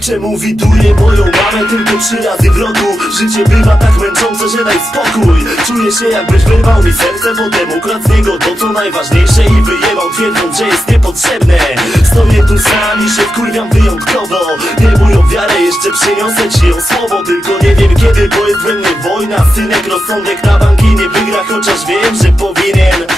Czemu widuję moją mamę tylko trzy razy w roku? Życie bywa tak męczące, że daj spokój. Czuję się jakbyś wyrwał mi serce Potem ukradł z niego to co najważniejsze I wyjebał twierdząc, że jest niepotrzebne. Stoję tu sam i się wkurwiam wyjątkowo. Nie moją wiarę jeszcze przyniosę ci ją słowo. Tylko nie wiem kiedy, bo jest we mnie wojna. Synek rozsądek na banki nie wygra Chociaż wiem, że powinien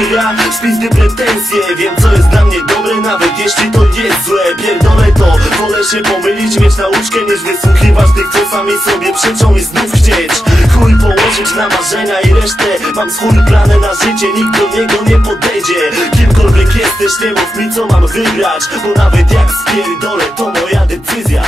Mnie wkurwia? Spizdy pretensje. Wiem co jest dla mnie dobre, nawet jeśli to jest złe. Pierdolę to, wolę się pomylić Mieć nauczkę niż wysłuchiwać tych co sami sobie przeczą i znów chcieć. Chuj położyć na marzenia i resztę. Mam swój plan na życie, nikt do niego nie podejdzie. Kimkolwiek jesteś, nie mów mi co mam wybrać Bo nawet jak spierdolę to moja decyzja,